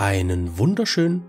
Einen wunderschönen.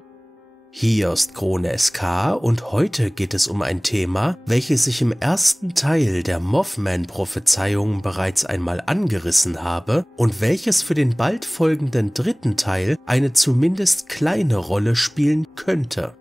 Hier ist Krone SK und heute geht es um ein Thema, welches ich im ersten Teil der Mothman-Prophezeiung bereits einmal angerissen habe und welches für den bald folgenden dritten Teil eine zumindest kleine Rolle spielen könnte.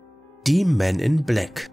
Die Men in Black.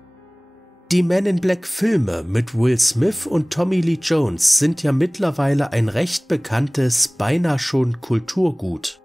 Die Men in Black Filme mit Will Smith und Tommy Lee Jones sind ja mittlerweile ein recht bekanntes, beinahe schon Kulturgut.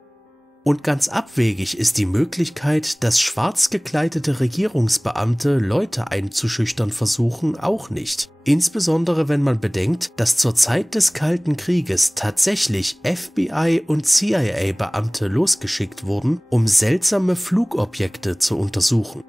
Und ganz abwegig ist die Möglichkeit, dass schwarz gekleidete Regierungsbeamte Leute einzuschüchtern versuchen, auch nicht. Insbesondere wenn man bedenkt, dass zur Zeit des Kalten Krieges tatsächlich FBI und CIA-Beamte losgeschickt wurden, um seltsame Flugobjekte zu untersuchen.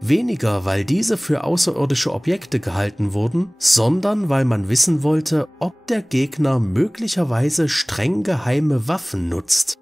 Weniger, weil diese für außerirdische Objekte gehalten wurden, sondern weil man wissen wollte, ob der Gegner möglicherweise streng geheime Waffen nutzt.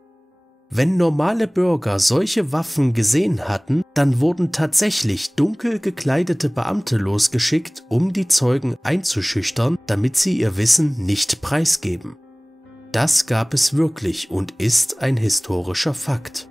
Wenn normale Bürger solche Waffen gesehen hatten, dann wurden tatsächlich dunkel gekleidete Beamte losgeschickt, um die Zeugen einzuschüchtern, damit sie ihr Wissen nicht preisgeben. Das gab es wirklich und ist ein historischer Fakt.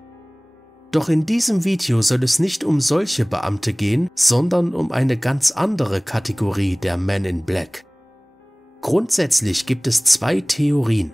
Doch in diesem Video soll es nicht um solche Beamte gehen, sondern um eine ganz andere Kategorie der Men in Black. Grundsätzlich gibt es zwei Theorien.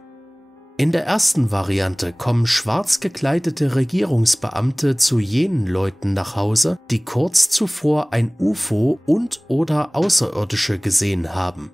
In der ersten Variante kommen schwarz gekleidete Regierungsbeamte zu jenen Leuten nach Hause, die kurz zuvor ein UFO und oder Außerirdische gesehen haben.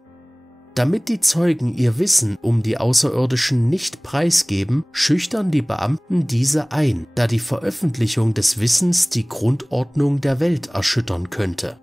Damit die Zeugen ihr Wissen um die Außerirdischen nicht preisgeben, schüchtern die Beamten diese ein, da die Veröffentlichung des Wissens die Grundordnung der Welt erschüttern könnte.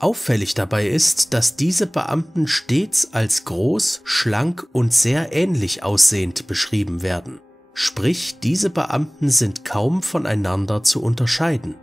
Auffällig dabei ist, dass diese Beamten stets als groß, schlank und sehr ähnlich aussehend beschrieben werden. Sprich, diese Beamten sind kaum voneinander zu unterscheiden.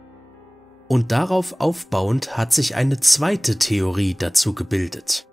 Und darauf aufbauend hat sich eine zweite Theorie dazu gebildet.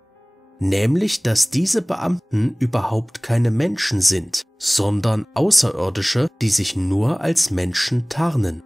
Nämlich, dass diese Beamten überhaupt keine Menschen sind, sondern Außerirdische, die sich nur als Menschen tarnen.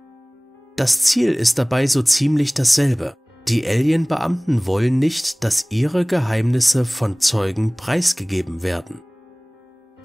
Das Ziel ist dabei so ziemlich dasselbe, die Alien-Beamten wollen nicht, dass ihre Geheimnisse von Zeugen preisgegeben werden.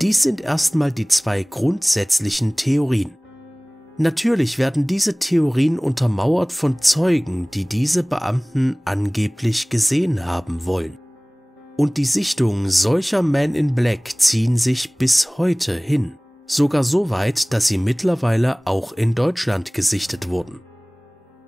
Dies sind erstmal die zwei grundsätzlichen Theorien. Natürlich werden diese Theorien untermauert von Zeugen, die diese Beamten angeblich gesehen haben wollen. Und die Sichtungen solcher Men in Black ziehen sich bis heute hin, sogar so weit, dass sie mittlerweile auch in Deutschland gesichtet wurden.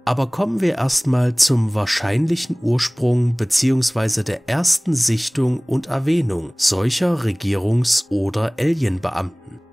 Aber kommen wir erstmal zum wahrscheinlichen Ursprung bzw. der ersten Sichtung und Erwähnung solcher Regierungs- oder Alienbeamten.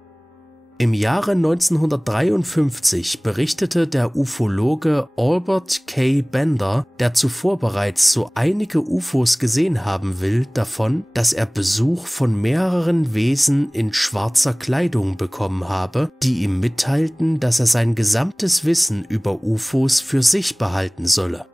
Im Jahre 1953 berichtete der Ufologe Albert K. Bender, der zuvor bereits so einige UFOs gesehen haben will, davon, dass er Besuch von mehreren Wesen in schwarzer Kleidung bekommen habe, die ihm mitteilten, dass er sein gesamtes Wissen über UFOs für sich behalten solle.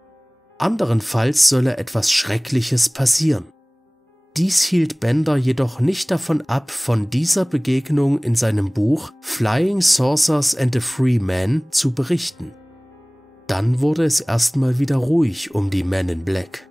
Anderenfalls solle etwas Schreckliches passieren. Dies hielt Bender jedoch nicht davon ab, von dieser Begegnung in seinem Buch Flying Saucers and the Free Man zu berichten. Dann wurde es erstmal wieder ruhig um die Men in Black.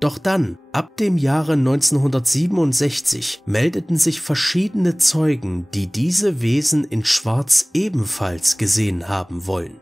Doch dann, ab dem Jahre 1967, meldeten sich verschiedene Zeugen, die diese Wesen in Schwarz ebenfalls gesehen haben wollen.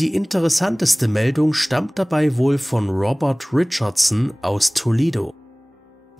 Die interessanteste Meldung stammt dabei wohl von Robert Richardson aus Toledo.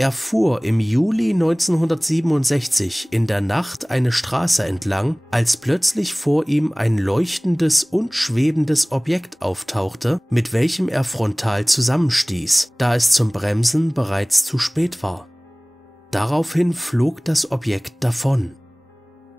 Er fuhr im Juli 1967 in der Nacht eine Straße entlang, als plötzlich vor ihm ein leuchtendes und schwebendes Objekt auftauchte, mit welchem er frontal zusammenstieß, da es zum Bremsen bereits zu spät war. Daraufhin flog das Objekt davon.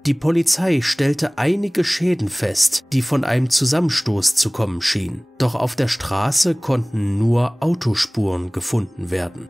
Die Polizei stellte einige Schäden fest, die von einem Zusammenstoß zu kommen schienen, doch auf der Straße konnten nur Autospuren gefunden werden.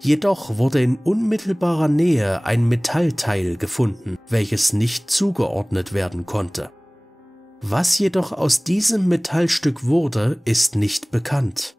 Jedoch wurde in unmittelbarer Nähe ein Metallteil gefunden, welches nicht zugeordnet werden konnte. Was jedoch aus diesem Metallstück wurde, ist nicht bekannt.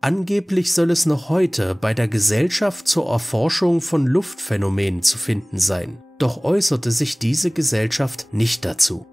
Angeblich soll es noch heute bei der Gesellschaft zur Erforschung von Luftphänomenen zu finden sein, doch äußerte sich diese Gesellschaft nicht dazu.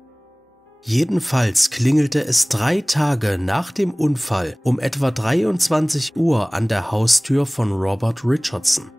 Jedenfalls klingelte es drei Tage nach dem Unfall um etwa 23 Uhr an der Haustür von Robert Richardson.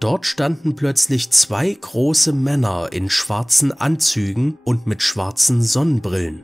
Dort standen plötzlich zwei große Männer in schwarzen Anzügen und mit schwarzen Sonnenbrillen.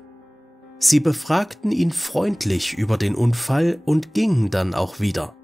Sie befragten ihn freundlich über den Unfall und gingen dann auch wieder.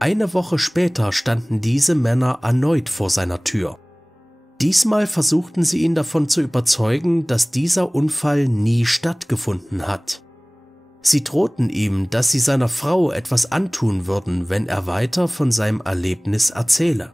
Eine Woche später standen diese Männer erneut vor seiner Tür. Diesmal versuchten sie ihn davon zu überzeugen, dass dieser Unfall nie stattgefunden hat. Sie drohten ihm, dass sie seiner Frau etwas antun würden, wenn er weiter von seinem Erlebnis erzähle.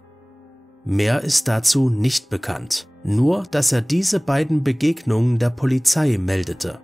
Mehr ist dazu nicht bekannt, nur dass er diese beiden Begegnungen der Polizei meldete.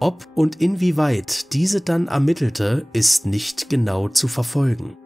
Ob und inwieweit diese dann ermittelte, ist nicht genau zu verfolgen.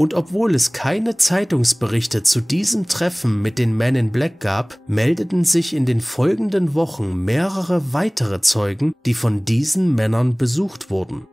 Und obwohl es keine Zeitungsberichte zu diesem Treffen mit den Men in Black gab, meldeten sich in den folgenden Wochen mehrere weitere Zeugen, die von diesen Männern besucht wurden.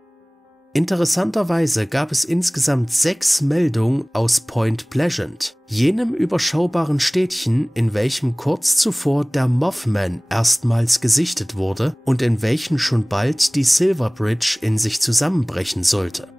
Interessanterweise gab es insgesamt sechs Meldungen aus Point Pleasant, jenem überschaubaren Städtchen, in welchem kurz zuvor der Mothman erstmals gesichtet wurde und in welchem schon bald die Silver Bridge in sich zusammenbrechen sollte.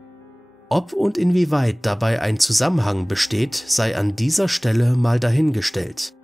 Ob und inwieweit dabei ein Zusammenhang besteht, sei an dieser Stelle mal dahingestellt.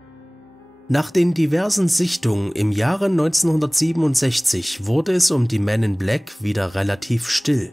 Nach den diversen Sichtungen im Jahre 1967 wurde es um die Men in Black wieder relativ still.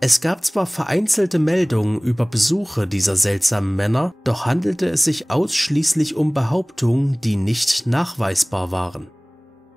Es gab zwar vereinzelte Meldungen über Besuche dieser seltsamen Männer, doch handelte es sich ausschließlich um Behauptungen, die nicht nachweisbar waren.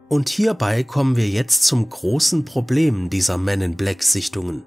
Und hierbei kommen wir jetzt zum großen Problem dieser Men in Black Sichtungen.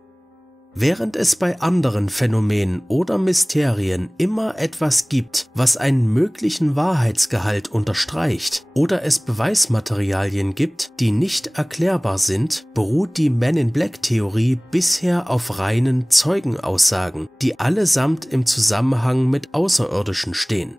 Während es bei anderen Phänomenen oder Mysterien immer etwas gibt, was einen möglichen Wahrheitsgehalt unterstreicht oder es Beweismaterialien gibt, die nicht erklärbar sind, beruht die Men in Black Theorie bisher auf reinen Zeugenaussagen, die allesamt im Zusammenhang mit Außerirdischen stehen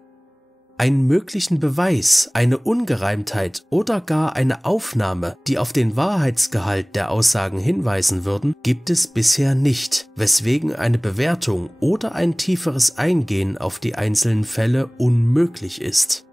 einen möglichen Beweis, eine Ungereimtheit oder gar eine Aufnahme, die auf den Wahrheitsgehalt der Aussagen hinweisen würden, gibt es bisher nicht, weswegen eine Bewertung oder ein tieferes Eingehen auf die einzelnen Fälle unmöglich ist.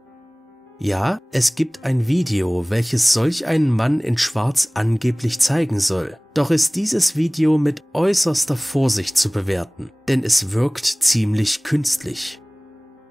Ja, es gibt ein Video, welches solch einen Mann in Schwarz angeblich zeigen soll. Doch ist dieses Video mit äußerster Vorsicht zu bewerten, denn es wirkt ziemlich künstlich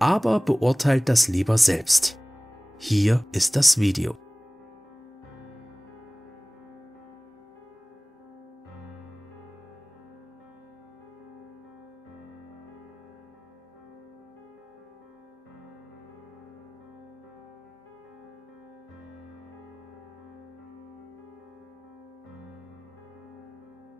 aber beurteilt das lieber selbst. Hier ist das Video.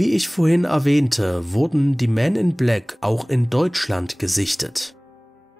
Wie ich vorhin erwähnte, wurden die Men in Black auch in Deutschland gesichtet.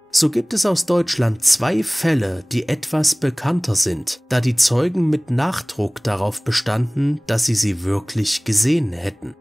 So gibt es aus Deutschland zwei Fälle, die etwas bekannter sind, da die Zeugen mit Nachdruck darauf bestanden, dass sie sie wirklich gesehen hätten.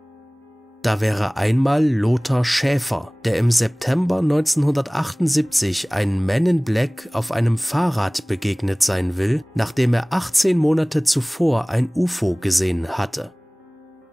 Da wäre einmal Lothar Schäfer, der im September 1978 einen Man in Black auf einem Fahrrad begegnet sein will, nachdem er 18 Monate zuvor ein UFO gesehen hatte.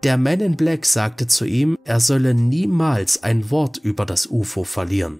Der Man in Black sagte zu ihm, er solle niemals ein Wort über das UFO verlieren.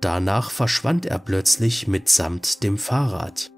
Danach verschwand er plötzlich mitsamt dem Fahrrad.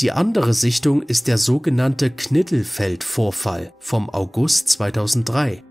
Die andere Sichtung ist der sogenannte Knittelfeld-Vorfall vom August 2003.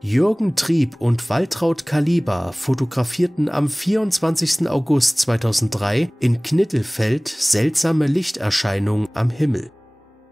Jürgen Trieb und Waltraud Kaliber fotografierten am 24. August 2003 in Knittelfeld seltsame Lichterscheinungen am Himmel.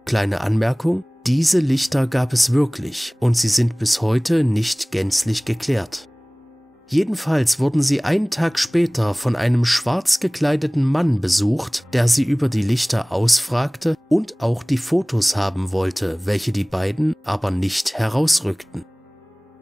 Kleine Anmerkung, diese Lichter gab es wirklich und sie sind bis heute nicht gänzlich geklärt. Jedenfalls wurden sie einen Tag später von einem schwarz gekleideten Mann besucht, der sie über die Lichter ausfragte und auch die Fotos haben wollte, welche die beiden aber nicht herausrückten.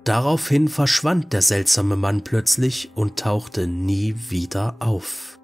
Daraufhin verschwand der seltsame Mann plötzlich und tauchte nie wieder auf.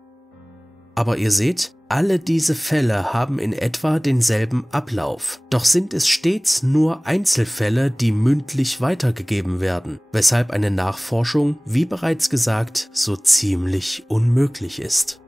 Aber ihr seht, alle diese Fälle haben in etwa denselben Ablauf, doch sind es stets nur Einzelfälle, die mündlich weitergegeben werden, weshalb eine Nachforschung, wie bereits gesagt, so ziemlich unmöglich ist.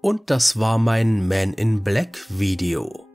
Und das war mein Man in Black Video.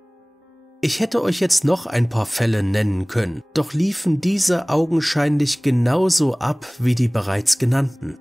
Ich hätte euch jetzt noch ein paar Fälle nennen können, doch liefen diese augenscheinlich genauso ab wie die bereits genannten.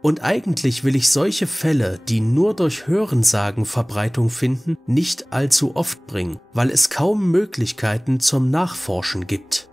Und eigentlich will ich solche Fälle, die nur durch Hörensagen Verbreitung finden, nicht allzu oft bringen, weil es kaum Möglichkeiten zum Nachforschen gibt.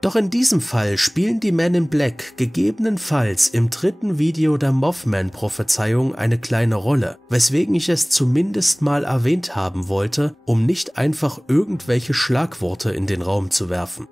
Doch in diesem Fall spielen die Men in Black gegebenenfalls im dritten Video der Mothman-Prophezeiung eine kleine Rolle, weswegen ich es zumindest mal erwähnt haben wollte, um nicht einfach irgendwelche Schlagworte in den Raum zu werfen.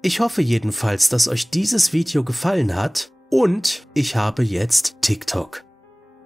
Ich hoffe jedenfalls, dass euch dieses Video gefallen hat und ich habe jetzt TikTok.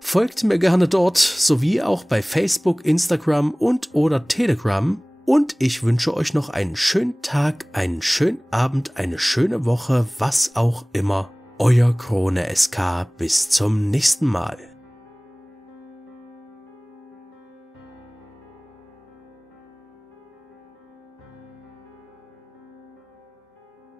Folgt mir gerne dort sowie auch bei Facebook, Instagram und oder Telegram und ich wünsche euch noch einen schönen Tag, einen schönen Abend, eine schöne Woche, was auch immer. Euer Krone SK. Bis zum nächsten Mal.